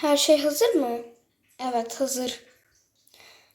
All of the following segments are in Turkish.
Her şey hazır mı? Evet hazır.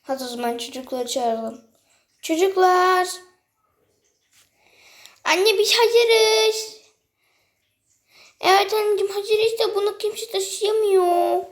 Hadi o zaman çocukları çağıralım. Çocuklar. Anne biz hazırız. Evet anneciğim hazırız da bunu kimse taşıyamıyor.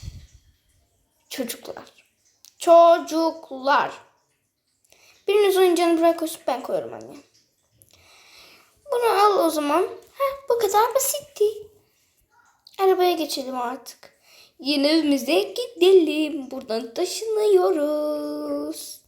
Çocuklar. Çocuklar. Biriniz oyuncağını buraya koysun ben koyarım anne. Bunu al o zaman. Heh, bu kadar basitti. Arabaya geçelim artık. Yeni evimize gidelim. Buradan taşınıyoruz.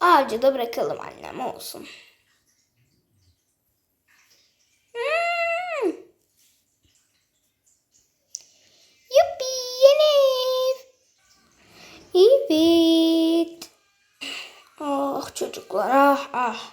Ağacı da bırakalım annem olsun. Hmm. Evet. Ah çocuklar ah ah.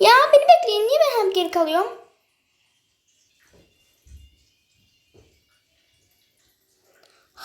Ya beni bekleyin niye ben hep geri kalıyorum?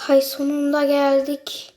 Hay sonunda geldik.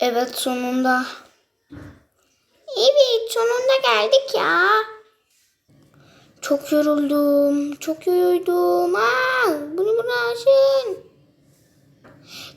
Evet sonunda. Evet sonunda geldik ya. Çok yoruldum. Çok yoruldum. Aa, bunu bırakın.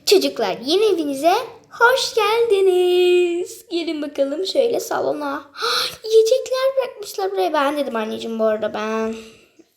Çocuklar yeni evinize hoş geldiniz. Gelin bakalım şöyle salona. Yiyecekler bırakmışlar buraya. Ben dedim anneciğim bu arada ben.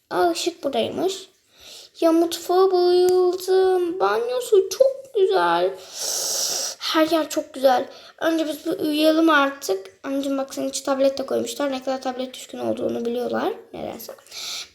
Aa, ışık buradaymış. Ya mutfağa bayıldım. Banyosu çok güzel. Her yer çok güzel. Önce biz bir uyuyalım artık. Anneciğim bak senin için tablet de koymuşlar. Ne kadar tablet düşkün olduğunu biliyorlar. Nedense.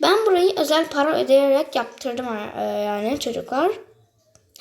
Ben burayı özel para ödeyerek yaptırdım e, yani çocuklar.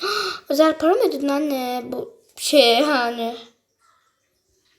Özel para mı ödedin anne? Bu şey yani.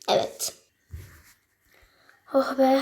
Evet. Oh be.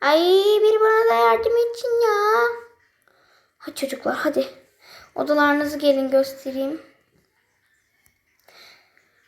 Ay bir bana da yardım etsin ya. Hadi çocuklar hadi. Odalarınızı gelin göstereyim.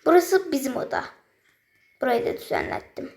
Burası bizim oda. Burayı da düzenlettim.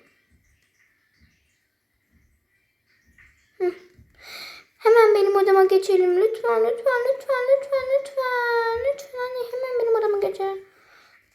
Hemen benim odama geçelim. Lütfen, lütfen, lütfen, lütfen, lütfen. Lütfen hemen benim odama geçelim.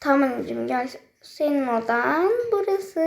Tamam anneciğim gel. Senin odan burası.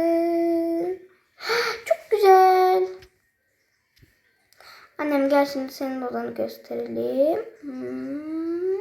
Çok güzel. Annem gel şimdi senin odanı gösterelim. Hmm.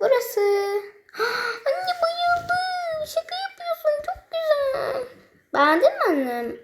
Burası. Anne bayıldım. Şaka yapıyorsun. Çok güzel. Beğendin mi annem?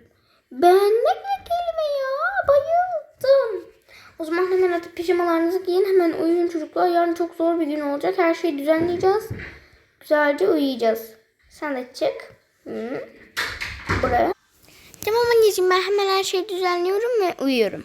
Beğenmek ne kelime ya? Bayıldım. O zaman hemen atıp pijamalarınızı giyin. Hemen uyuyun çocuklar. Yarın çok zor bir gün olacak. Her şeyi düzenleyeceğiz. Güzelce uyuyacağız. Sen de çık. Hı. Buraya. Tamam anneciğim ben hemen her şeyi düzenliyorum ve uyuyorum.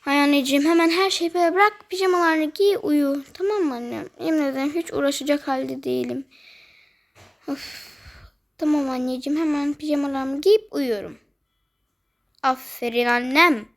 Hay anneciğim hemen her şeyi böyle bırak pijamalarını giy uyu. Tamam mı annem? Yemin ederim hiç uğraşacak halde değilim. Of. Tamam anneciğim hemen pijamalarımı giyip uyuyorum. Aferin annem.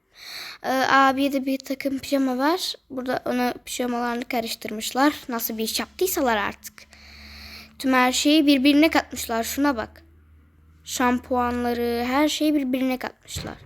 Ee, abiye de bir takım pijama var. Burada ona pijamalarını karıştırmışlar. Nasıl bir iş yaptıysalar artık. Tüm her şeyi birbirine katmışlar. Şuna bak. Şampuanları, her şeyi birbirine katmışlar.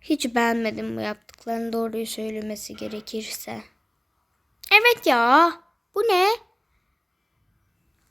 Hiç beğenmedim bu yaptıklarını doğruyu söylemesi gerekirse. Evet ya. Bu ne?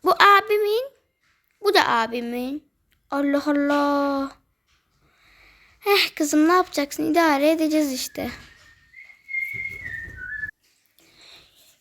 Bu abimin. Bu da abimin. Allah Allah. Heh kızım ne yapacaksın? İdare edeceğiz işte.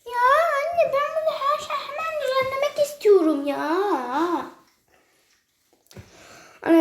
Ya anne ben bunu her şeyi hemen düzenlemek istiyorum ya.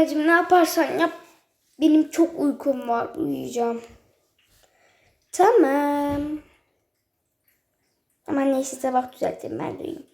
Anneciğim ne yaparsan yap. Benim çok uykum var. Uyuyacağım. Tamam. Ama neyse sabah düzelteyim ben de uyuyayım.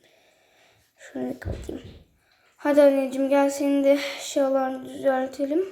Şunu kapatayım. Hadi anneciğim gel senin de eşyalarını düzeltelim.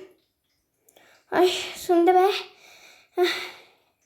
Ay sonunda be. Heh,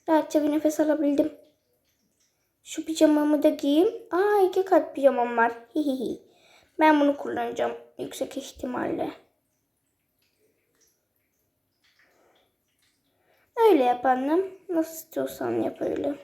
rahatça bir nefes alabildim. Şu pijamamı da giyeyim. Aa iki kat pijamam var. Hihihi. Ben bunu kullanacağım yüksek ihtimalle. Öyle yap annem. Nasıl istiyorsan yap öyle.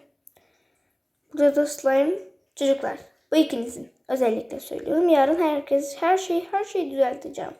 Burada da slime. Çocuklar bu ikinizin özellikle söylüyorum. Yarın herkes her şeyi her şeyi düzelteceğim.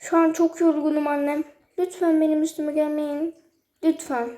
Şu an çok yorgunum annem. Lütfen benim üstüme gelmeyin. Lütfen.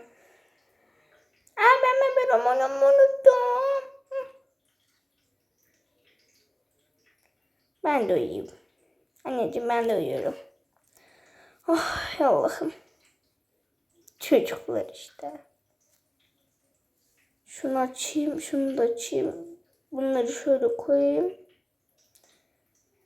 Aa ben ben ben romanımı unuttum. Ben de uyuyayım. Anneciğim ben de uyuyorum. Oh Allah'ım. Çocuklar işte. Şunu açayım, şunu da açayım. Bunları şöyle koyayım.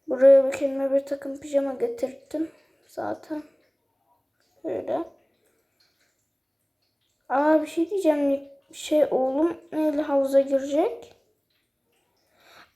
Buraya bir kendime bir takım pijama getirdim zaten. Böyle. Aa bir şey diyeceğim. Şey oğlum neyle havuza girecek?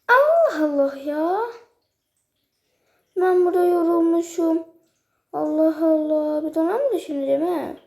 Allah Allah ya. Ben burada yorulmuşum. Allah Allah. Bir dönem değil mi?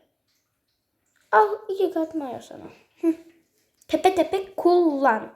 Al iki kat mayo sana. Tepe tepe kullan.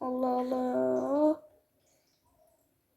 Allah Allah.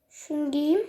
Şunu giyeyim.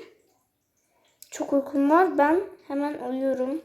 Çok uykum var. Ben hemen uyuyorum.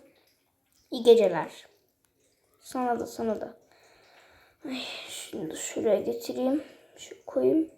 İyi geceler. Sana da sana da. Ay, da şuraya getireyim. Şu koyayım.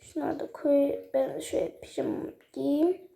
Şunları da koy. Ben şöyle pijamamı giyeyim.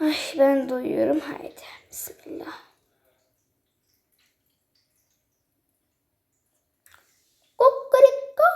Ay ben de uyuyorum. Haydi. Bismillah. Kukuriko.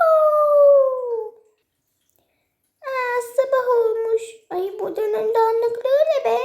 Aa, sabah olmuş. Ay bu dönem dağınıklığı ne be?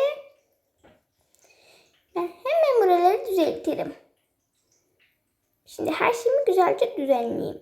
Ben hemen buraları düzeltirim. Şimdi her şeyimi güzelce düzenleyeyim.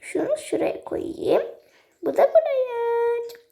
Şunu şuraya koyayım. Bu da buraya.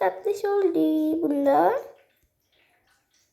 Tatlış oldu. Bunu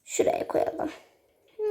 şuraya koyalım. Hı.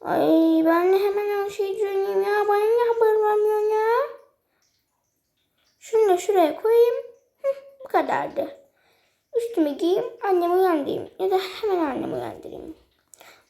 Ay ben de hemen her şeyi düzenleyeyim ya. Bana ne haber vermiyorsun ya? Şunu da şuraya koyayım. Hı, bu kadardı. Üstümü giyeyim, annemi uyandırayım. Ya da hemen annemi uyandırayım.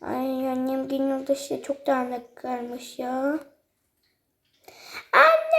Ay annem genel dışı çok dağınık kalmış ya. Anne!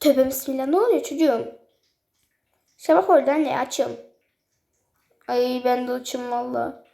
Tövbe bismillah ne oluyor çocuğum? Sabah oldu anne açım. Ay ben de açım valla.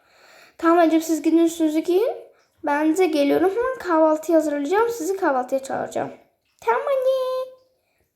Tamam anneciğim siz gidin üstünüzü giyin. Ben de geliyorum hemen kahvaltı hazırlayacağım. Sizi kahvaltıya çağıracağım. Tamam anne.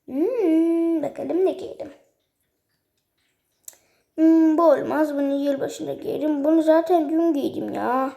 Hmm, bakalım ne giydim. Hmm, bu olmaz. Bunu yılbaşında giyerim. Bunu zaten dün giydim ya.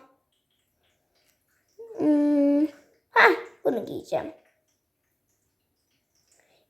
Hmm, ha, bunu giyeceğim.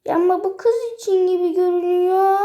Ya ama bu kız için gibi görünüyor.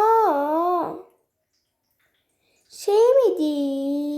Sevmedim.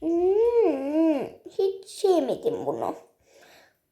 Hmm, hiç sevmedim bunu.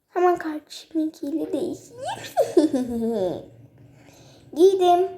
Hemen kardeşiminkiyle değişeyim. Giydim.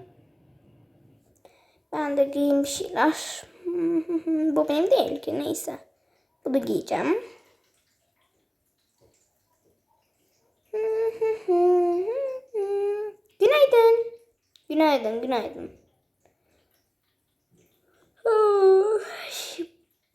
Ben de giyeyim bir şeyler. Bu benim değil ki neyse. Bunu giyeceğim. Günaydın. Günaydın.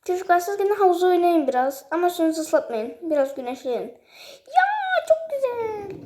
Çocuklar siz gene havuzda oynayın biraz. Ama şunu ıslatmayın. Biraz güneşleyin. Ya çok güzel.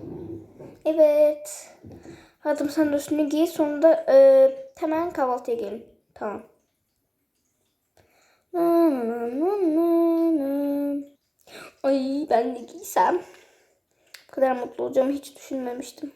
Evet. Hayatım sen de üstünü giy. Sonunda e, hemen kahvaltıya gelin. Tamam. Ay ben de giysem. Bu kadar mutlu olacağımı hiç düşünmemiştim.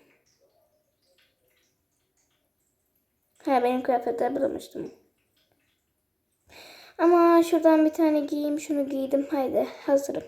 Ha benim kıyafetler bulamıştım. Ama şuradan bir tane giyeyim. Şunu giydim. Haydi hazırım.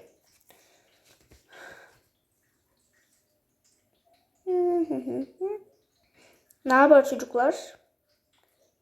Ne haber çocuklar?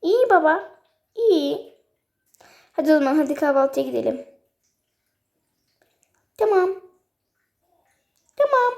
İyi baba. İyi. Hadi o zaman hadi kahvaltıya gidelim. Tamam. Tamam.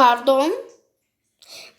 Pardon.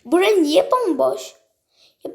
Bura niye bomboş? Ya,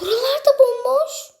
buralar da bomboş.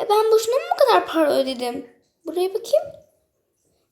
E ben boşuna mı bu kadar para ödedim? Buraya bakayım.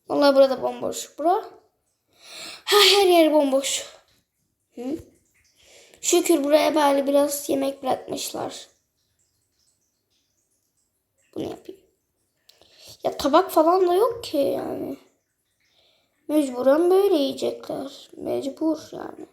Vallahi burada bomboş. Bura. Ha, her yer bomboş. Hı? Şükür buraya bari biraz yemek bırakmışlar. Bunu yapayım. Ya tabak falan da yok ki yani. Mecburen böyle yiyecekler. Mecbur yani.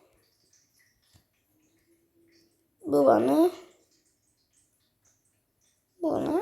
Bu bana. Buna.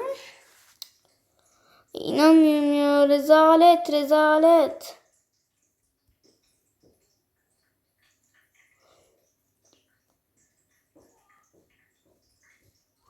İnanmıyorum ya. Rezalet, rezalet.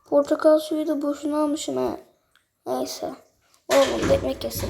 Portakal suyu da boşuna almışım ha. Neyse. Oğlum ekmek yesin.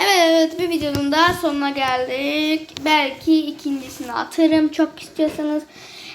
Evet Evet bir videonun daha sonuna geldik. Belki ikincisini atarım çok istiyorsanız.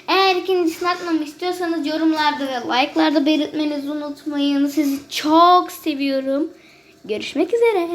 Eğer ikincisini atmamı istiyorsanız yorumlarda ve like'larda belirtmenizi unutmayın. Sizi çok seviyorum. Görüşmek üzere.